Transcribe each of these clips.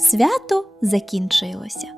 Свято закінчилося.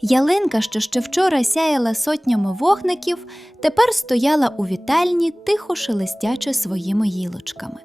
Ялинка, що ще вчора сяяла сотнями вогників, тепер стояла у вітальні, тихо шелестячи своїми гілочками.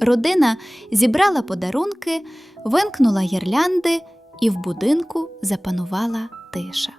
Родина зібрала подарунки, вимкнула гірлянди, і в будинку запанувала тиша.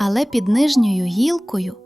Але під нижньою гілкою,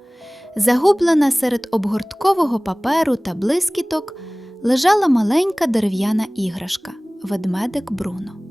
загублена серед обгорткового паперу та блискіток, лежала маленька дерев'яна іграшка ведмедик Бруно.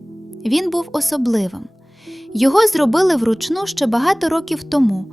Він був особливим. Його зробили вручну ще багато років тому,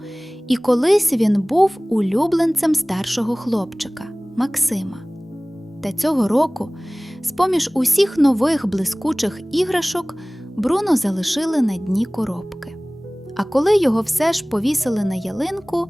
і колись він був улюбленцем старшого хлопчика Максима. Та цього року, з-поміж усіх нових блискучих іграшок, Бруно залишили на дні коробки. А коли його все ж повісили на ялинку,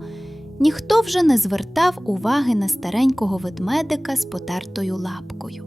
ніхто вже не звертав уваги на старенького ведмедика з потертою лапкою.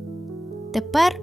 Тепер,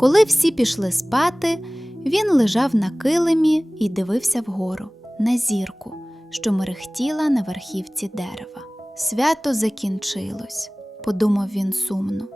коли всі пішли спати, він лежав на килимі і дивився вгору, на зірку, що мерехтіла на верхівці дерева. Свято закінчилось, подумав він сумно.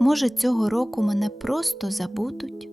Може, цього року мене просто забудуть?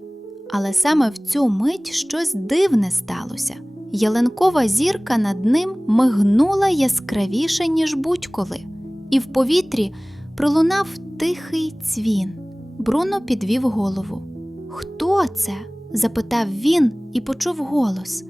Але саме в цю мить щось дивне сталося. Ялинкова зірка над ним мигнула яскравіше, ніж будь-коли, і в повітрі пролунав тихий цвін. Бруно підвів голову. Хто це? запитав він і почув голос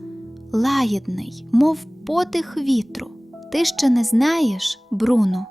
лагідний, мов потих вітру. Ти ще не знаєш, Бруно,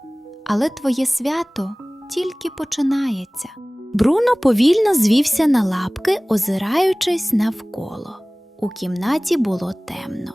але твоє свято тільки починається. Бруно повільно звівся на лапки, озираючись навколо. У кімнаті було темно,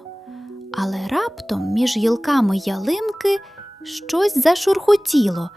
але раптом між гілками ялинки щось зашурхотіло,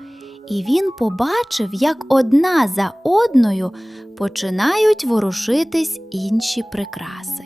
і він побачив, як одна за одною починають ворушитись інші прикраси.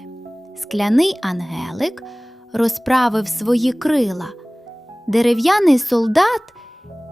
Скляний ангелик розправив свої крила, дерев'яний солдат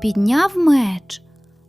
підняв меч,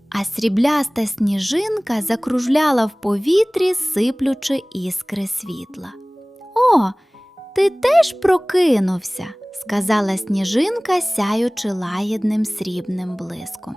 а срібляста сніжинка закружляла в повітрі, сиплючи іскри світла. О, ти теж прокинувся, сказала сніжинка, сяючи лагідним срібним блиском.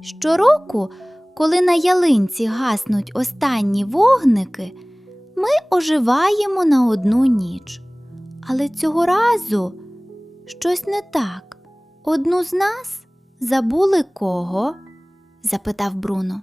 Щороку, коли на ялинці гаснуть останні вогники, ми оживаємо на одну ніч. Але цього разу щось не так. Одну з нас забули кого? запитав Бруно.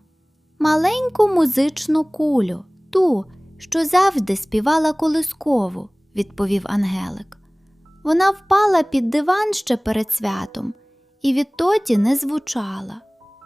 Маленьку музичну кулю, ту, що завжди співала колискову, відповів Ангелик. Вона впала під диван ще перед святом і відтоді не звучала.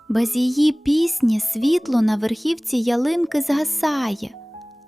Без її пісні світло на верхівці ялинки згасає,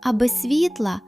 а без світла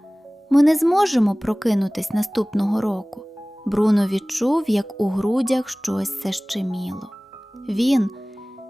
ми не зможемо прокинутись наступного року. Бруно відчув, як у грудях щось защеміло. Він,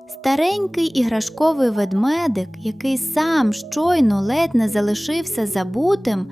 старенький іграшковий ведмедик, який сам щойно ледь не залишився забутим,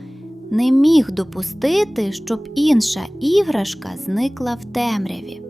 не міг допустити, щоб інша іграшка зникла в темряві.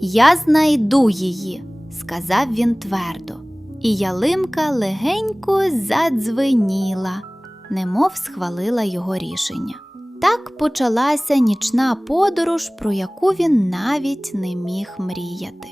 Я знайду її, сказав він твердо, і ялинка легенько задзвеніла, немов схвалила його рішення. Так почалася нічна подорож, про яку він навіть не міг мріяти.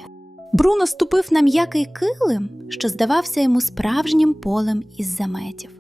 Бруно ступив на м'який килим, що здавався йому справжнім полем із заметів.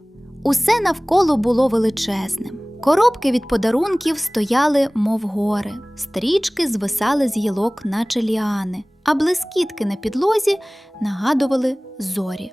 Усе навколо було величезним. Коробки від подарунків стояли, мов гори, стрічки звисали з гілок, наче ліани, а блискітки на підлозі нагадували зорі.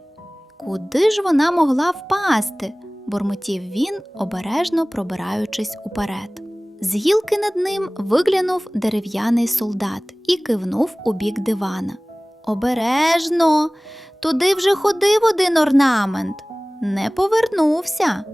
Куди ж вона могла впасти? бурмотів він, обережно пробираючись уперед. З гілки над ним виглянув дерев'яний солдат і кивнув у бік дивана. Обережно, туди вже ходив один орнамент. Не повернувся.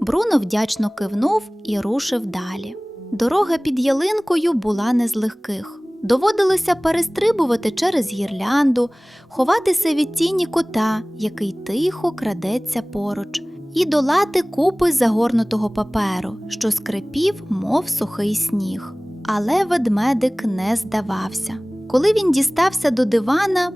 Бруно вдячно кивнув і рушив далі. Дорога під ялинкою була не з легких. Доводилося перестрибувати через гірлянду, ховатися від тіні кота, який тихо крадеться поруч, і долати купи загорнутого паперу, що скрипів, мов сухий сніг. Але ведмедик не здавався. Коли він дістався до дивана,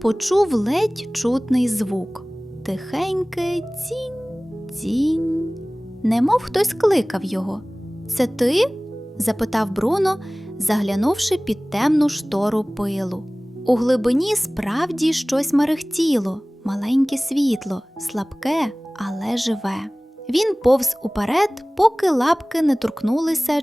почув ледь чутний звук тихеньке цінь, цінь, немов хтось кликав його. Це ти? запитав Бруно, заглянувши під темну штору пилу. У глибині справді щось мерехтіло, маленьке світло, слабке, але живе. Він повз уперед, поки лапки не торкнулися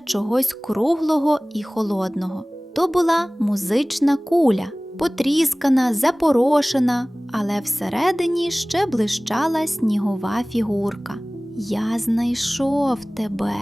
чогось круглого і холодного. То була музична куля, потріскана, запорошена, але всередині ще блищала снігова фігурка. Я знайшов тебе,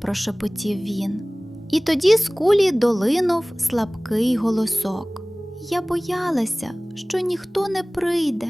прошепотів він. І тоді з кулі долинув слабкий голосок. Я боялася, що ніхто не прийде.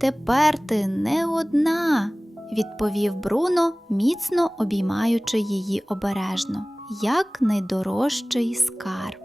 Тепер ти не одна, відповів Бруно, міцно обіймаючи її обережно, як найдорожчий скарб.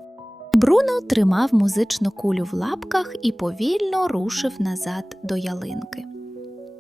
Бруно тримав музичну кулю в лапках і повільно рушив назад до ялинки.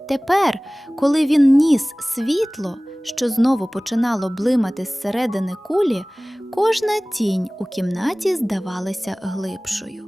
Тепер, коли він ніс світло, що знову починало блимати зсередини кулі, кожна тінь у кімнаті здавалася глибшою.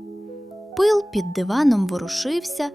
Пил під диваном ворушився,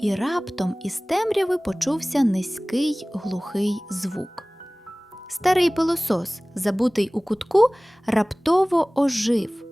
і раптом із темряви почувся низький глухий звук. Старий пилосос, забутий у кутку, раптово ожив.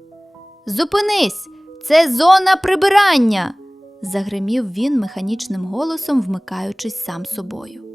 Зупинись! Це зона прибирання. загримів він механічним голосом, вмикаючись сам собою.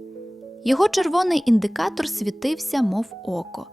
Його червоний індикатор світився, мов око.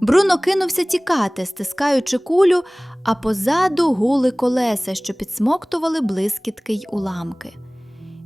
Бруно кинувся тікати, стискаючи кулю, а позаду гули колеса, що підсмоктували блискітки й уламки.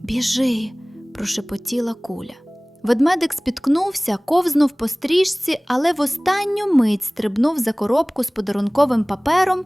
Біжи, прошепотіла куля. Ведмедик спіткнувся, ковзнув по стрічці, але в останню мить стрибнув за коробку з подарунковим папером,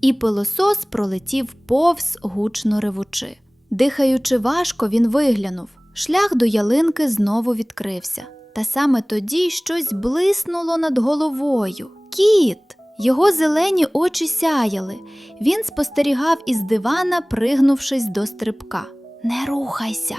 і пилосос пролетів повз гучно ревучи. Дихаючи важко, він виглянув. Шлях до ялинки знову відкрився. Та саме тоді щось блиснуло над головою. Кіт! Його зелені очі сяяли. Він спостерігав із дивана, пригнувшись до стрибка. Не рухайся,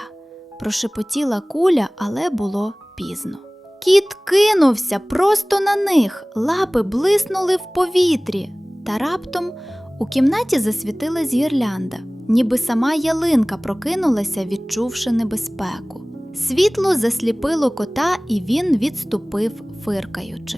прошепотіла куля, але було пізно. Кіт кинувся просто на них, лапи блиснули в повітрі, та раптом у кімнаті засвітилась гірлянда, ніби сама ялинка прокинулася, відчувши небезпеку. Світло засліпило кота, і він відступив, фиркаючи.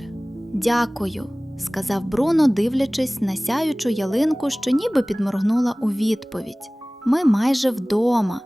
Дякую, сказав Бруно, дивлячись на сяючу ялинку, що ніби підморгнула у відповідь. Ми майже вдома.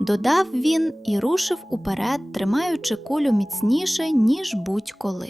Додав він і рушив уперед, тримаючи кулю міцніше, ніж будь-коли.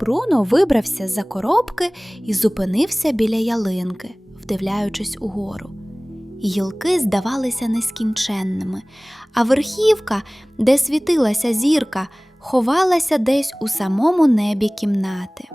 Бруно вибрався з за коробки і зупинився біля ялинки, вдивляючись угору. Гілки здавалися нескінченними, а верхівка, де світилася зірка, ховалася десь у самому небі кімнати.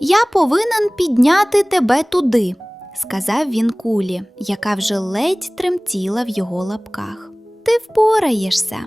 Я повинен підняти тебе туди, сказав він кулі, яка вже ледь тремтіла в його лапках. Ти впораєшся,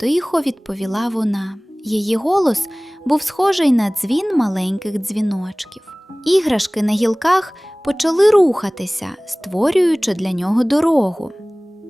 тихо відповіла вона. Її голос був схожий на дзвін маленьких дзвіночків. Іграшки на гілках почали рухатися, створюючи для нього дорогу.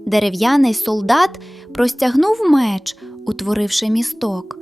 Дерев'яний солдат простягнув меч, утворивши місток.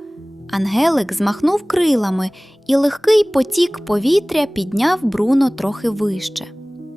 Ангелик змахнув крилами, і легкий потік повітря підняв Бруно трохи вище.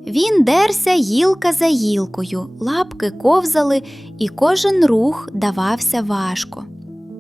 Він дерся гілка за гілкою, лапки ковзали, і кожен рух давався важко.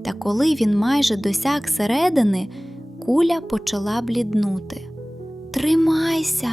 Та коли він майже досяг середини, куля почала бліднути. Тримайся,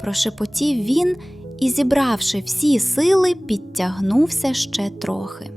прошепотів він і, зібравши всі сили, підтягнувся ще трохи.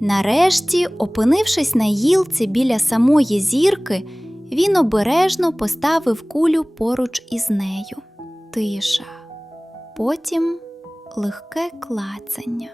Нарешті, опинившись на гілці біля самої зірки, він обережно поставив кулю поруч із нею. Тиша. Потім легке клацання.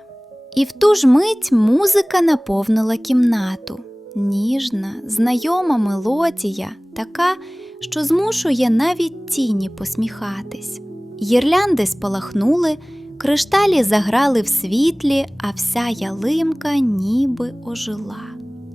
І в ту ж мить музика наповнила кімнату. Ніжна, знайома мелодія, така, що змушує навіть тіні посміхатись. Гірлянди спалахнули, кришталі заграли в світлі, а вся ялинка ніби ожила.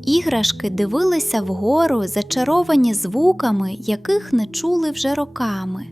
Іграшки дивилися вгору, зачаровані звуками, яких не чули вже роками.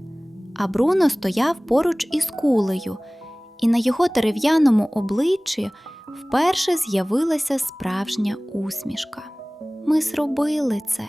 А Бруно стояв поруч із кулею, і на його дерев'яному обличчі вперше з'явилася справжня усмішка. Ми зробили це,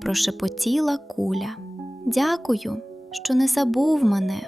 прошепотіла куля. Дякую, що не забув мене.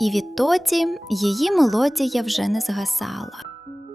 І відтоді її мелодія вже не згасала.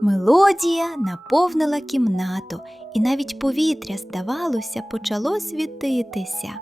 Мелодія наповнила кімнату, і навіть повітря, здавалося, почало світитися.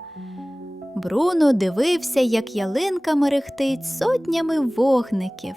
Бруно дивився, як ялинка мерехтить сотнями вогників,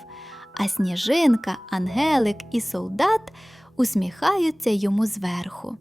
а сніжинка, ангелик і солдат усміхаються йому зверху.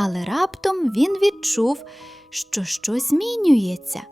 Але раптом він відчув, що щось змінюється.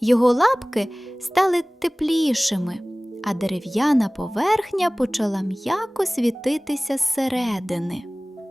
Його лапки стали теплішими, а дерев'яна поверхня почала м'яко світитися зсередини.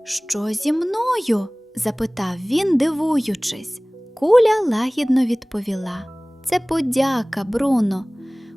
Що зі мною? запитав він, дивуючись. Куля лагідно відповіла: Це подяка, Бруно.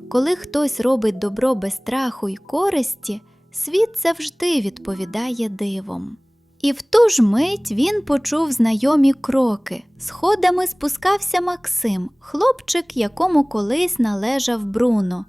Коли хтось робить добро без страху й користі, світ завжди відповідає дивом. І в ту ж мить він почув знайомі кроки. Сходами спускався Максим, хлопчик, якому колись належав Бруно.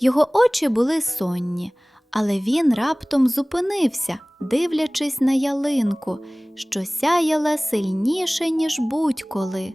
Його очі були сонні, але він раптом зупинився, дивлячись на ялинку, що сяяла сильніше, ніж будь-коли.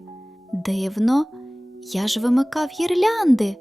Дивно, я ж вимикав гірлянди,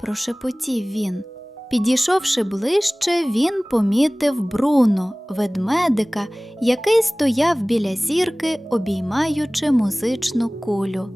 прошепотів він. Підійшовши ближче, він помітив Бруно, ведмедика, який стояв біля зірки, обіймаючи музичну кулю.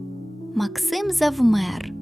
Максим завмер.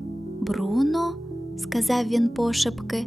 Бруно, сказав він пошепки,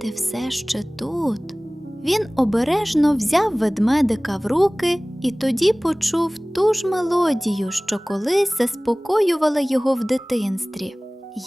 ти все ще тут. Він обережно взяв ведмедика в руки і тоді почув ту ж мелодію, що колись заспокоювала його в дитинстві.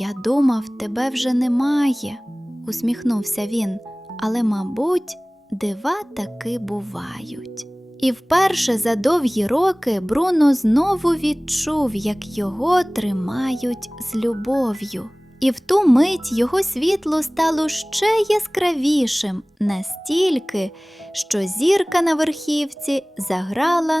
Я думав, тебе вже немає, усміхнувся він, але, мабуть, дива таки бувають. І вперше за довгі роки Бруно знову відчув, як його тримають з любов'ю. І в ту мить його світло стало ще яскравішим настільки, що зірка на верхівці заграла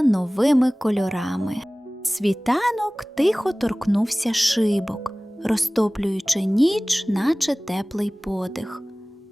новими кольорами. Світанок тихо торкнувся шибок, розтоплюючи ніч, наче теплий подих.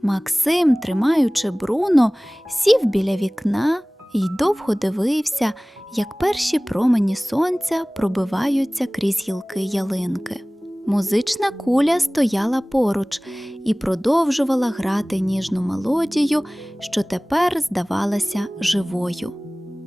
Максим, тримаючи Бруно, сів біля вікна і довго дивився, як перші промені сонця пробиваються крізь гілки ялинки. Музична куля стояла поруч і продовжувала грати ніжну мелодію, що тепер здавалася живою.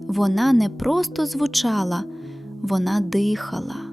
Вона не просто звучала, вона дихала.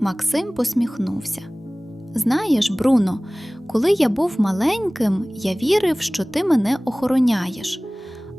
Максим посміхнувся. Знаєш, Бруно, коли я був маленьким, я вірив, що ти мене охороняєш,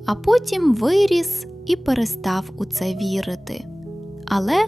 а потім виріс і перестав у це вірити. Але,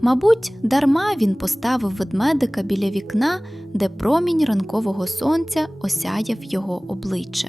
мабуть, дарма він поставив ведмедика біля вікна, де промінь ранкового сонця осяяв його обличчя.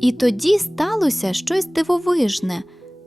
І тоді сталося щось дивовижне.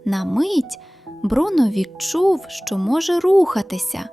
На мить Бруно відчув, що може рухатися.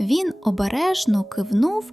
Він обережно кивнув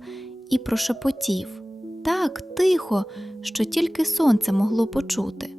і прошепотів так тихо, що тільки сонце могло почути.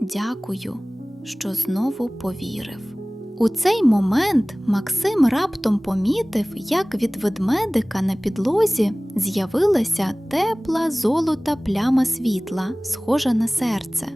Дякую, що знову повірив. У цей момент Максим раптом помітив, як від ведмедика на підлозі з'явилася тепла золота пляма світла, схожа на серце.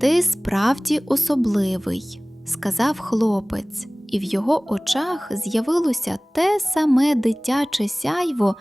Ти справді особливий, сказав хлопець, і в його очах з'явилося те саме дитяче сяйво,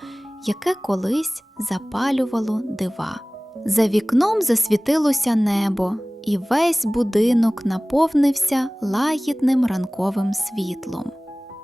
яке колись запалювало дива. За вікном засвітилося небо, і весь будинок наповнився лагідним ранковим світлом.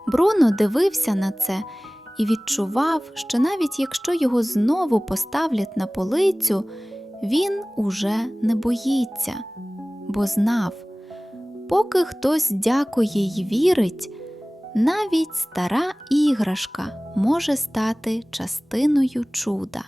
Бруно дивився на це і відчував, що навіть якщо його знову поставлять на полицю, він уже не боїться, бо знав, поки хтось дякує й вірить, навіть стара іграшка може стати частиною чуда.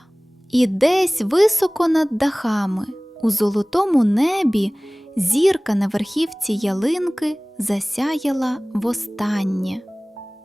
І десь високо над дахами, у золотому небі, зірка на верхівці ялинки засяяла востаннє,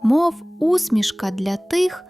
мов усмішка для тих,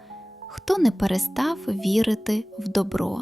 хто не перестав вірити в добро.